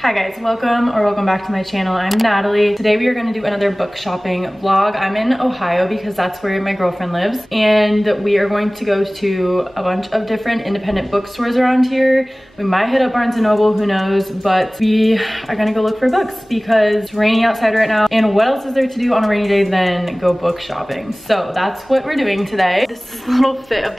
Hi guys, welcome or welcome back to my channel. I'm Natalie. Today we are gonna do another book shopping vlog. I'm in Ohio because that's where my girlfriend lives. And we are going to go to a bunch of different independent bookstores around here. We might hit up Barnes & Noble, who knows, but we are gonna go look for books because it's raining outside right now. And what else is there to do on a rainy day than go book shopping? So that's what we're doing today. This is the little fit of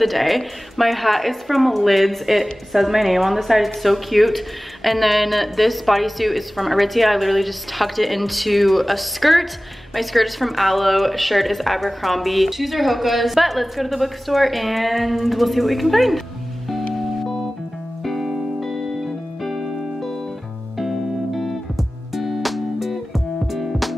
the day. My hat is from Lids. It says my name on the side, it's so cute. And then this bodysuit is from Aritzia. I literally just tucked it into a skirt. My skirt is from Alo, shirt is Abercrombie. Shoes are Hoka's, but let's go to the bookstore and we'll see what we can find.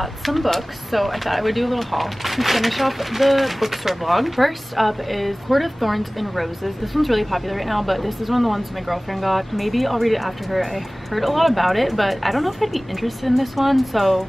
Got some books so i thought i would do a little haul to finish off the bookstore vlog. First up is court of thorns and roses. This one's really popular right now but this is one of the ones my girlfriend got. Maybe i'll read it after her. I heard a lot about it but i don't know if i'd be interested in this one so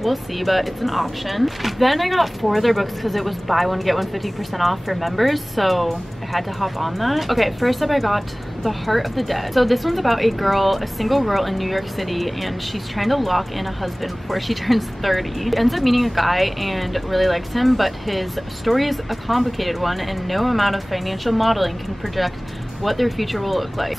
we'll see but it's an option. Then i got four other books because it was buy one get one 50 percent off for members so i had to hop on that. Okay first up i got The Heart of the Deal. So this one's about a girl, a single girl in New York City, and she's trying to lock in a husband before she turns 30. She ends up meeting a guy and really likes him, but his story is a complicated one and no amount of financial modeling can project what their future will look like.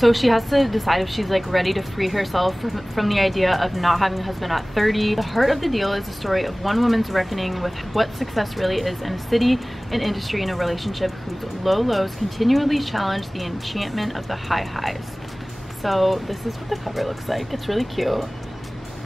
So she has to decide if she's like ready to free herself from, from the idea of not having a husband at 30. The heart of the deal is a story of one woman's reckoning with what success really is in a city, an industry, and a relationship whose low lows continually challenge the enchantment of the high highs. So this is what the cover looks like. It's really cute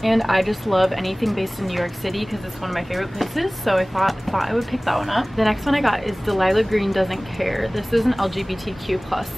and I just love anything based in New York City because it's one of my favorite places so I thought thought I would pick that one up. The next one I got is Delilah Green Doesn't Care. This is an LGBTQ plus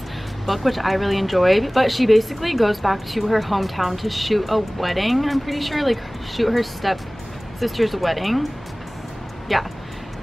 book which I really enjoyed but she basically goes back to her hometown to shoot a wedding I'm pretty sure like shoot her step sister's wedding. Yeah.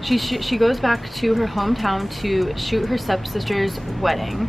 She, she, she goes back to her hometown to shoot her stepsister's wedding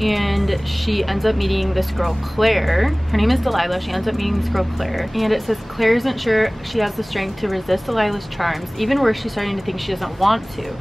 and she ends up meeting this girl Claire. Her name is Delilah. She ends up meeting this girl Claire. And it says Claire isn't sure she has the strength to resist Delilah's charms even worse she's starting to think she doesn't want to.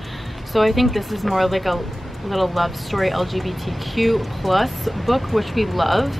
So I think this is more like a little love story LGBTQ plus book, which we love.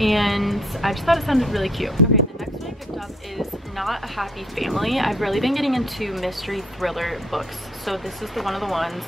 And I just thought it sounded really cute. Okay, the next one I picked up is Not a Happy Family. I've really been getting into mystery thriller books. So this is the one of the ones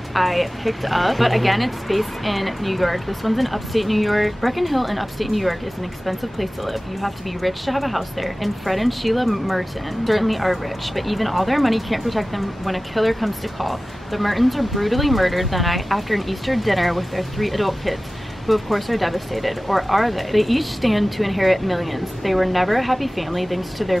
I picked up. But again, it's based in New York. This one's in upstate New York. Brecken Hill in upstate New York is an expensive place to live. You have to be rich to have a house there. And Fred and Sheila Merton certainly are rich, but even all their money can't protect them when a killer comes to call. The Mertons are brutally murdered that night after an Easter dinner with their three adult kids who of course are devastated, or are they? They each stand to inherit millions. They were never a happy family thanks to their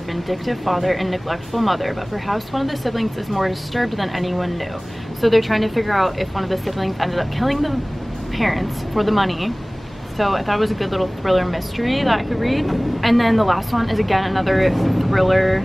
vindictive father and neglectful mother, but perhaps one of the siblings is more disturbed than anyone knew. So they're trying to figure out if one of the siblings ended up killing the parents for the money. So I thought it was a good little thriller mystery that I could read. And then the last one is again another thriller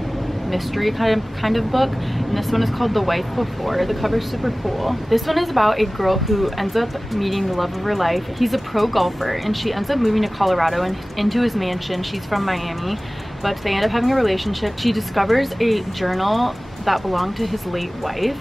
mystery kind of kind of book. And this one is called the wife before the cover's super cool. This one is about a girl who ends up meeting the love of her life. He's a pro golfer and she ends up moving to colorado and into his mansion. She's from miami but they end up having a relationship. She discovers a journal that belonged to his late wife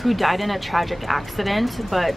who died in a tragic accident, but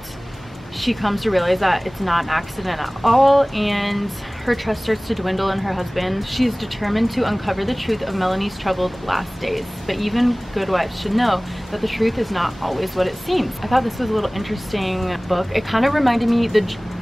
she comes to realize that it's not an accident at all and her trust starts to dwindle in her husband. She's determined to uncover the truth of Melanie's troubled last days, but even good wives should know that the truth is not always what it seems. I thought this was a little interesting book. It kind of reminded me, the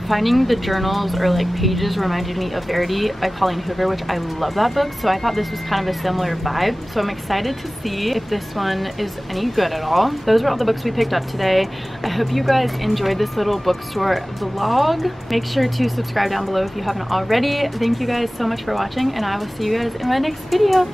finding the journals or like pages reminded me of Verity by Colleen Hoover, which I love that book. So I thought this was kind of a similar vibe. So I'm excited to see if this one is any good at all. Those were all the books we picked up today. I hope you guys enjoyed this little bookstore vlog. Make sure to subscribe down below if you haven't already. Thank you guys so much for watching and I will see you guys in my next video.